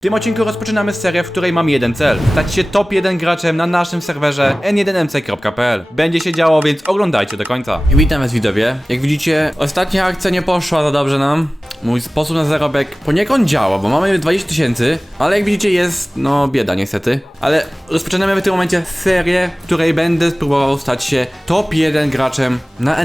W tym odcinku rozpoczynamy serię, w której mam jeden cel. Stać się top 1 graczem na naszym serwerze n1mc.pl. Będzie się działo, więc oglądajcie do końca. Witam was widzowie. Jak widzicie, ostatnia akcja nie poszła za dobrze nam. Mój sposób na zarobek poniekąd działa, bo mamy 20 tysięcy, ale jak widzicie jest, no bieda niestety. Ale rozpoczynamy w tym momencie serię, w której będę spróbował stać się top 1 graczem na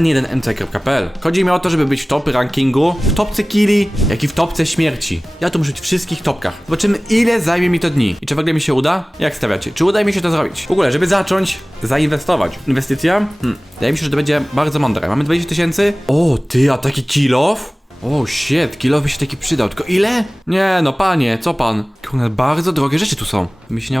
n1mc.pl. Chodzi mi o to, żeby być w top rankingu, w topce killi, jak i w topce śmierci. Ja tu muszę być w wszystkich topkach. Zobaczymy ile zajmie mi to dni. I czy w ogóle mi się uda? Jak stawiacie? Czy uda mi się to zrobić? W ogóle, żeby zacząć zainwestować. Inwestycja? Hmm. Wydaje mi się, że to będzie bardzo mądre. Mamy 20 tysięcy. O, ty, a taki kilof? O, shit, kilo by się taki przydał, tylko ile? Nie, no panie, co pan? Kurde, bardzo drogie rzeczy tu są. Mi się nie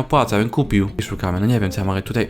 opłaca, bym kupił. I szukamy, no nie wiem, co ja mogę tutaj...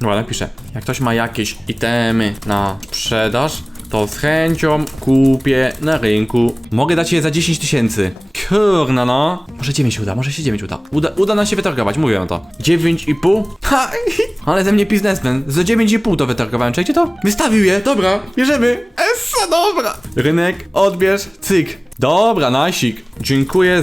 Dobra, napiszę. Jak ktoś ma jakieś itemy na sprzedaż, to z chęcią kupię na rynku. Mogę dać je za 10 tysięcy. Kurna no. Może 9 się uda, może się 9 uda. Uda, uda nam się wytargować, mówię wam to. 9,5? Ha! Ale ze mnie biznesmen. Za 9,5 to wytargowałem, czekajcie to? Wystawił je, dobra, bierzemy. Essa, dobra. Rynek, odbierz, cyk. Dobra, nasik. Dziękuję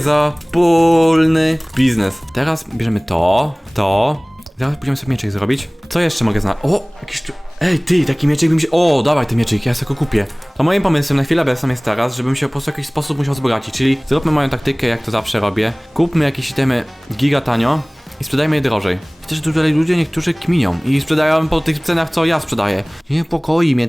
za wspólny biznes. Teraz bierzemy to, to. Zaraz będziemy sobie mieczek zrobić. Co jeszcze mogę znaleźć? O, jakiś tu... Ej, ty, taki mieczek bym się... O, dawaj ten mieczek, ja sobie go kupię. To moim pomysłem na chwilę obecną jest teraz, żebym się po prostu w jakiś sposób musiał wzbogacić. Czyli zróbmy moją taktykę, jak to zawsze robię. Kupmy jakieś itemy giga tanio i sprzedajmy je drożej. Że tutaj ludzie niektórzy kminią i sprzedają po tych cenach, co ja sprzedaję. Niepokoi mnie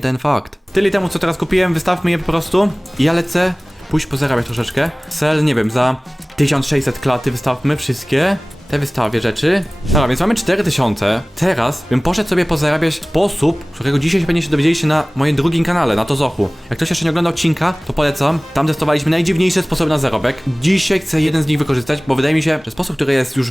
ten fakt. Tyle temu, co teraz kupiłem, wystawmy je po prostu. I ja lecę pójść pozarabiać troszeczkę. Cel, nie wiem, za 1600 klaty wystawmy wszystkie. Te wystawię rzeczy. Dobra, więc mamy 4000. Teraz bym poszedł sobie pozarabiać sposób, którego dzisiaj pewnie się dowiedzieliście na moim drugim kanale, na Tozochu. Jak ktoś jeszcze nie oglądał odcinka, to polecam. Tam testowaliśmy najdziwniejsze sposoby na zarobek. Dzisiaj chcę jeden z nich wykorzystać, bo wydaje mi się, że sposób, który jest już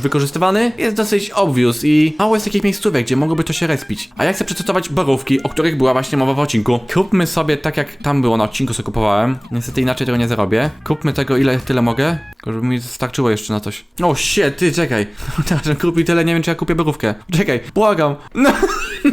wykorzystywany, jest dosyć obvious i mało jest takich miejscówek, gdzie mogłoby to się respić. A ja chcę przetestować borówki, o których była właśnie mowa w odcinku. Kupmy sobie tak, jak tam było na odcinku, co kupowałem. Niestety inaczej tego nie zarobię. Kupmy tego, ile tyle mogę. Tylko żeby mi starczyło jeszcze na coś. O, shit, ty, czekaj. Teraz, że kupi tyle, nie wiem, czy ja kupię borówkę. Czekaj, błagam. No,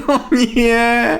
no nie.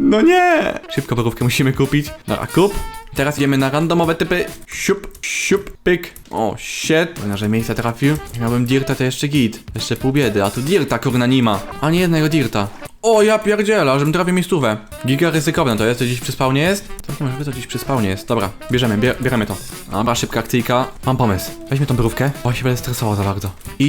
No nie. Szybko borówkę musimy kupić. Dobra, kup. Teraz idziemy na randomowe typy. Siup, siup, pyk. O, shit. Powinna, że miejsce trafił. Miałbym dirta, to jeszcze git. Jeszcze pół biedy, a tu dirta, kurna, nie ma. Ani jednego dirta. O, ja pierdziela, żebym trafił miejscówę. Giga ryzykowne to jest, to gdzieś przy spawnie jest? To może to gdzieś przy spawnie jest. Dobra, bierzemy, bie bierzemy to. Dobra, szybka akcyjka. Mam pomysł. Weźmy tą borówkę, bo ja się będę stresował za bardzo. I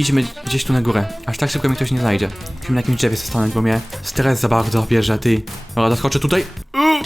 idźmy gdzieś tu na górę. Aż tak szybko mnie ktoś nie znajdzie. Musimy na jakimś drzewie stanąć, bo mnie stres za bardzo bierze, ty. Dobra, doskoczę tutaj.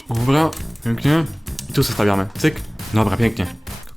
Dobra, pięknie. I tu zostawiamy. Cyk. Dobra, pięknie.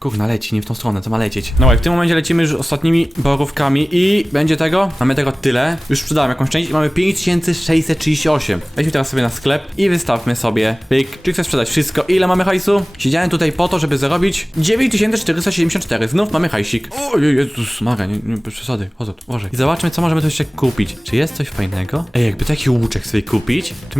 Kurna, leci, nie w tą stronę, co ma lecieć. No i w tym momencie lecimy już ostatnimi borówkami i będzie tego. Mamy tego tyle. Już sprzedałem jakąś część i mamy 5638. Weźmy teraz sobie na sklep i wystawmy sobie pyk. Czy chcę sprzedać wszystko? Ile mamy hajsu? Siedziałem tutaj po to, żeby zarobić 9474. Znów mamy hajsik. O Jezus Maria, nie, nie bez przesady. Chodzę, uważaj. I zobaczmy, co możemy tu jeszcze kupić. Czy jest coś fajnego? Ej, jakby taki łuczek sobie kupić. Czy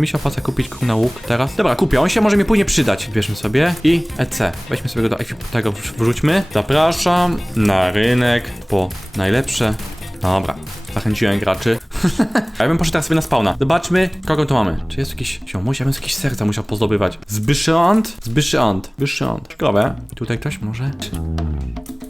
mi się opłaca kupić kurna łuk teraz? Dobra, kupię. On się może mi później przydać. Bierzmy sobie i EC. Weźmy sobie go do tego wrzućmy. Zapraszam na rynek po najlepsze. Dobra. Zachęciłem graczy. A ja bym poszedł teraz sobie na spawna. Zobaczmy, kogo tu mamy. Czy jest jakiś ziomuś? Ja bym jakieś serca musiał pozdobywać. Zbyszyant? Zbyszyant. Zbyszyant. Ciekawe. Tutaj ktoś może? Czy...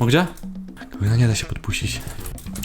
O gdzie? Kurwa, nie da się podpuścić.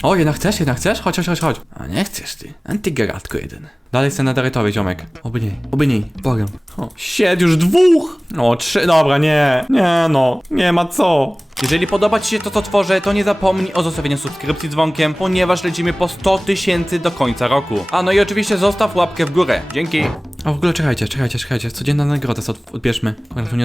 O, jednak chcesz? Jednak chcesz? Chodź, chodź, chodź, chodź. A nie chcesz ty. Antygaratko jeden. Dalej chcę nadarytowy ziomek. Oby nie, oby nie. Błagam. O, siedź już dwóch! O, trzy, dobra, nie. Nie no, nie ma co. Jeżeli podoba Ci się to, co tworzę, to nie zapomnij o zostawieniu subskrypcji dzwonkiem, ponieważ lecimy po 100 tysięcy do końca roku. A no i oczywiście zostaw łapkę w górę. Dzięki. A w ogóle czekajcie, czekajcie, czekajcie. Codzienna nagroda, co od- odbierzmy. Ja tu nie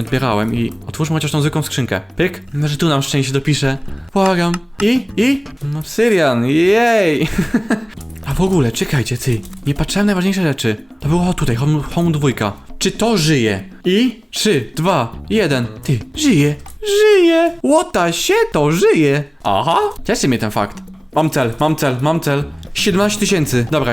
odbierałem i otwórzmy chociaż tą zwykłą skrzynkę. Pyk. Może tu nam szczęście dopisze. Błagam. I? I? No Syrian, jej. A w ogóle, czekajcie, ty. Nie patrzyłem na najważniejsze rzeczy. To było tutaj, home, home dwójka. Czy to żyje? I? 3, 2, 1. Ty, żyje. Żyje. The shit, to żyje. Aha. Cieszy mnie ten fakt. Mam cel, mam cel, mam cel. 17 tysięcy. Dobra,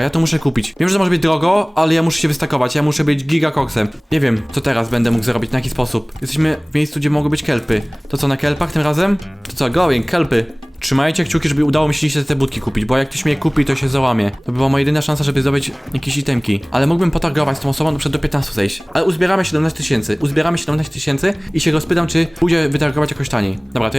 ja to muszę kupić. Wiem, że to może być drogo, ale ja muszę się wystakować. Ja muszę być gigakoksem. Nie wiem, co teraz będę mógł zrobić, na jaki sposób. Jesteśmy w miejscu, gdzie mogą być kelpy. To co, na kelpach tym razem? To co, going, kelpy. Trzymajcie kciuki, żeby udało mi się dzisiaj te budki kupić, bo jak ktoś mnie kupi, to się załamie. To by była moja jedyna szansa, żeby zdobyć jakieś itemki. Ale mógłbym potargować z tą osobą, przykład do 15 zejść. Ale uzbieramy 17 tysięcy. Uzbieramy 17 tysięcy i się go spytam, czy pójdzie wytargować jakoś taniej. Dobra, to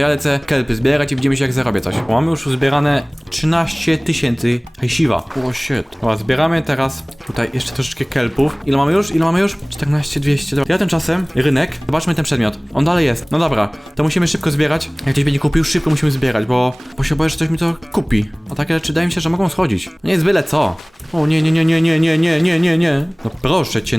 ja lecę kelpy zbierać i widzimy się jak zarobię coś. Bo mamy już uzbierane 13 tysięcy hejsiwa. O shit. Dobra, zbieramy teraz tutaj jeszcze troszeczkę kelpów. Ile mamy już? Ile mamy już? 14 200. Dobra. Ja tymczasem rynek. Zobaczmy ten przedmiot. On dalej jest. No dobra, to musimy szybko zbierać. Jak ktoś będzie kupił, szybko musimy zbierać, bo, bo się boję, że ktoś mi to kupi. A takie rzeczy wydaje mi się, że mogą schodzić. Nie jest byle co. O nie, nie, nie, nie, nie, nie, nie, nie, nie, nie. No proszę cię,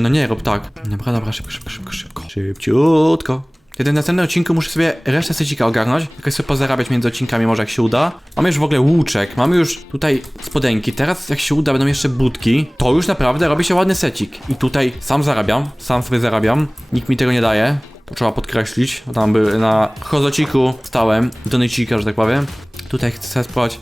no nie rób tak. Dobra, dobra, szybko, szybko, szybko, szybko. Szybciutko. Kiedy w następnym odcinku muszę sobie resztę secika ogarnąć, jakoś sobie pozarabiać między odcinkami, może jak się uda. Mamy już w ogóle łuczek, mamy już tutaj spodenki, teraz jak się uda będą jeszcze budki, to już naprawdę robi się ładny secik. I tutaj sam zarabiam, sam sobie zarabiam, nikt mi tego nie daje. To trzeba podkreślić, bo tam by na chozociku stałem, donicika, że tak powiem. Tutaj chcę spróbować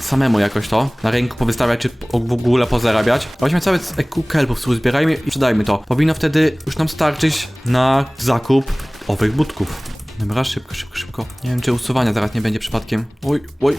samemu jakoś to na rynku powystawiać, czy w ogóle pozarabiać. Weźmy cały EQ kelpów, zbierajmy i sprzedajmy to. Powinno wtedy już nam starczyć na zakup owych budków. Dobra, szybko, szybko, szybko. Nie wiem, czy usuwania zaraz nie będzie przypadkiem. Oj, oj.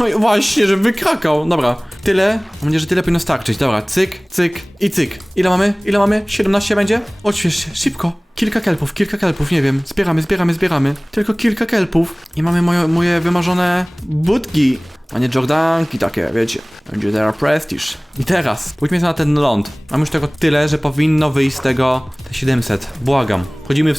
Oj, właśnie, że wykrakał. Dobra, tyle. Mam nadzieję, że tyle powinno starczyć. Dobra, cyk, cyk i cyk. Ile mamy? Ile mamy? 17 będzie? Odśwież się, szybko. Kilka kelpów, kilka kelpów, nie wiem. Zbieramy, zbieramy, zbieramy. Tylko kilka kelpów. I mamy moje, moje wymarzone budki. A nie Jordanki takie, wiecie. Będzie teraz Prestige. I teraz, pójdźmy na ten ląd. Mam już tego tyle, że powinno wyjść z tego te 700. Błagam. Wchodzimy w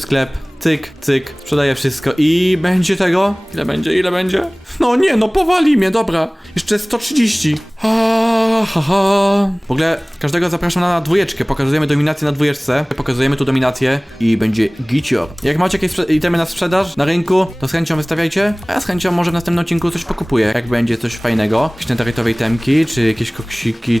sklep, cyk, cyk, sprzedaję wszystko i będzie tego? Ile będzie, ile będzie? No nie, no powali mnie, dobra. Jeszcze 130. Ha, ha, ha. W ogóle każdego zapraszam na dwójeczkę. Pokazujemy dominację na dwójeczce. Pokazujemy tu dominację i będzie gicior. Jak macie jakieś itemy na sprzedaż na rynku, to z chęcią wystawiajcie. A ja z chęcią może w następnym odcinku coś pokupuję. Jak będzie coś fajnego, jakieś netheritowe temki, czy jakieś koksiki,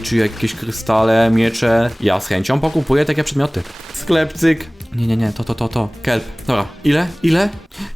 czy jakieś krystale, miecze. Ja z chęcią pokupuję takie przedmioty. Sklep, cyk. Nie, nie, nie, to, to, to, to. Kelp. Dobra. Ile? Ile?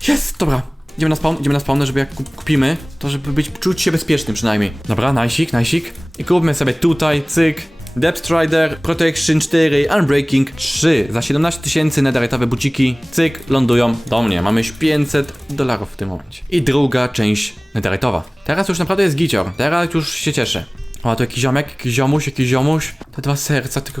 Jest! Dobra. Idziemy na spawn, idziemy na spawn, żeby jak kup- kupimy, to żeby być, czuć się bezpiecznym przynajmniej. Dobra, najsik, najsik. I kupmy sobie tutaj, cyk. Depth Strider, Protection 4, Unbreaking 3. Za 17 tysięcy netheritowe buciki, cyk, lądują do mnie. Mamy już 500 dolarów w tym momencie. I druga część netheritowa. Teraz już naprawdę jest gicior. Teraz już się cieszę. O, tu jakiś ziomek, jakiś ziomuś, jakiś ziomuś. Te dwa serca tylko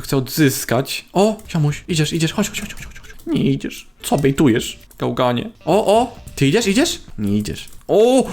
chcę odzyskać. O, ziomuś, idziesz, idziesz, chodź, chodź, chodź, chodź, chodź. Nie idziesz. Co bejtujesz? Gałganie. O, o, ty idziesz, idziesz? Nie idziesz. O,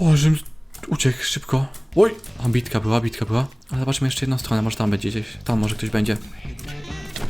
o, żebym uciekł szybko. Oj, a bitka była, bitka była. Ale zobaczmy jeszcze jedną stronę, może tam będzie gdzieś. Tam może ktoś będzie.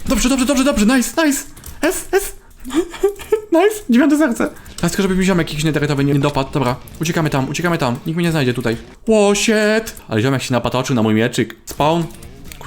Dobrze, dobrze, dobrze, dobrze, nice, nice. S, S. nice, dziewiąte serce. Teraz tylko, żeby mi ziomek jakiś netheritowy nie nie dopadł. Dobra, uciekamy tam, uciekamy tam. Nikt mnie nie znajdzie tutaj. Łosiet! Ale ziomek się napatoczył na mój mieczyk. Spawn.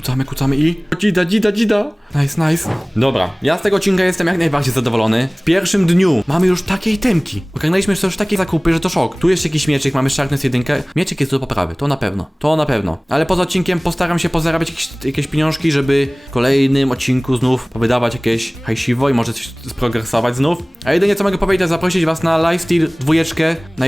Kucamy, kucamy i... Dzida, dzida, dzida. Nice, nice. Dobra, ja z tego odcinka jestem jak najbardziej zadowolony. W pierwszym dniu mamy już takie itemki. Ogarnęliśmy już takie zakupy, że to szok. Tu jest jakiś mieczyk, mamy Sharpness 1. Mieczyk jest do poprawy, to na pewno. To na pewno. Ale poza odcinkiem postaram się pozarabiać jakieś, jakieś pieniążki, żeby w kolejnym odcinku znów powydawać jakieś hajsiwo i może coś sprogresować znów. A jedynie co mogę powiedzieć, zaprosić was na Lifesteal dwójeczkę, na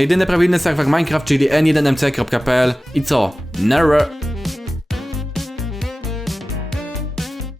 jedyny prawilny serwer Minecraft, czyli n1mc.pl i co? Never!